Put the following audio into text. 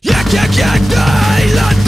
Jek, jek, jek, de